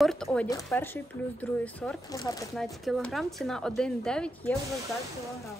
Спорт одяг, перший плюс другий сорт, вага 15 кг, ціна 1,9 євро за кілограм.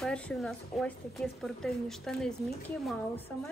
Перші у нас ось такі спортивні штани з Мікі Маусами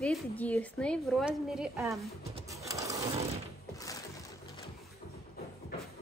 від Дісней в розмірі М.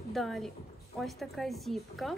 Далі ось така зіпка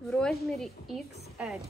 в розмірі XL.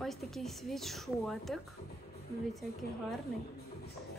Ось такий світшотик. Дивіться, який гарний.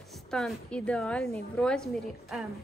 Стан ідеальний в розмірі М.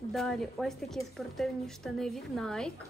Далі ось такі спортивні штани від Nike.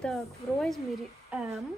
Так, в розмірі М.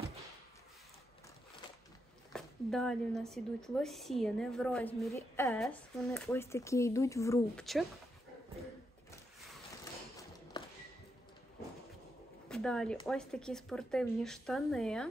Далі у нас йдуть лосіни в розмірі S. Вони ось такі йдуть в рубчик. Далі ось такі спортивні штани.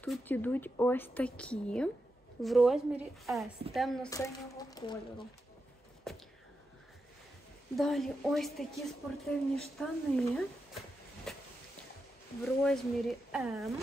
Тут йдуть ось такі в розмірі S темно-синього кольору. Далі ось такі спортивні штани в розмірі М.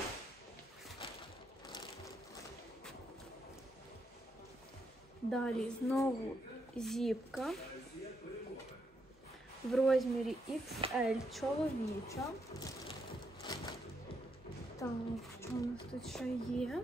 Далі знову зіпка в розмірі XL чоловіча. Так, що у нас тут ще є?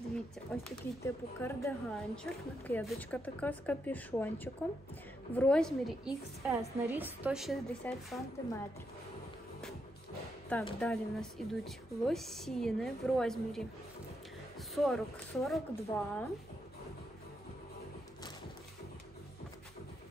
Дивіться, ось такий типу кардиганчик, накидочка така з капюшончиком в розмірі XS на ріст 160 см. Так, далі в нас ідуть лосіни в розмірі 40-42.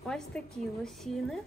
Ось такі лосіни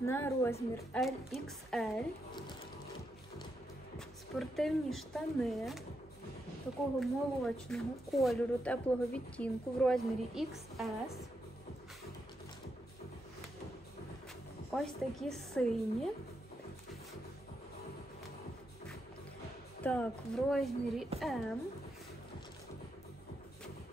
на розмір LXL. Спортивні штани такого молочного кольору, теплого відтінку в розмірі XS. Ось такі сині. Так, в розмірі М.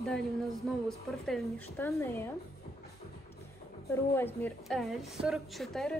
Далі в нас знову спортивні штани. Розмір L 44-46.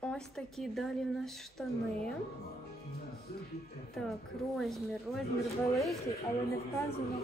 Ось такі далі в нас штани. Так, розмір. Розмір великий, але не вказано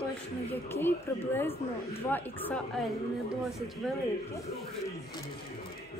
точно який, приблизно 2XL. Вони досить великі.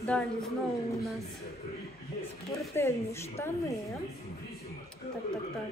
Далі знову у нас спортивні штани. Так, так, так.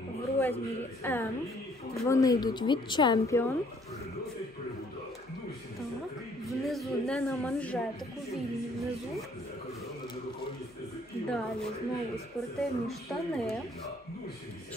В розмірі М. Вони йдуть від Champion. Так. Внизу не на манжетику, вільні внизу. Далі знову спортивні штани.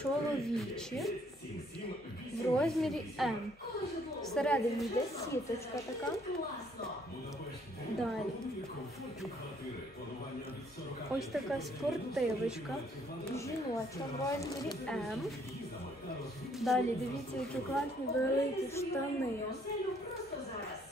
Чоловічі. В розмірі М. Всередині йде сіточка така. Далі. Ось така спортивочка. Жіноча в розмірі М. Далі дивіться, які класні великі штани.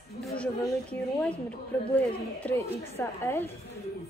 Дуже великий розмір, приблизно 3XL,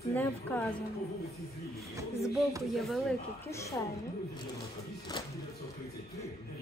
не вказано. Збоку є великі кишені.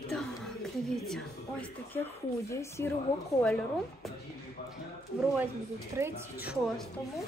Так, дивіться, ось таке худі сірого кольору. В розмірі 36-му.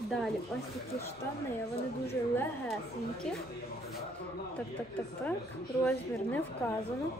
Далі ось такі штани, вони дуже легесенькі. Так, так, так, так. Розмір не вказано.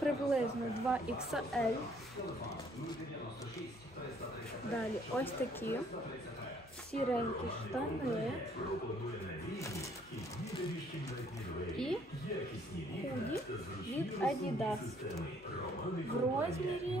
Приблизно 2XL. Далі ось такі сіренькі штани. І худі від Adidas. В розмірі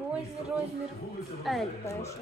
розмір, розмір L пише.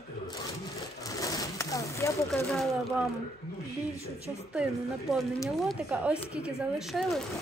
Так, я показала вам більшу частину наповнення лотика. Ось скільки залишилося.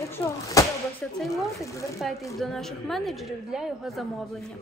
Якщо вам сподобався цей лотик, звертайтесь до наших менеджерів для його замовлення.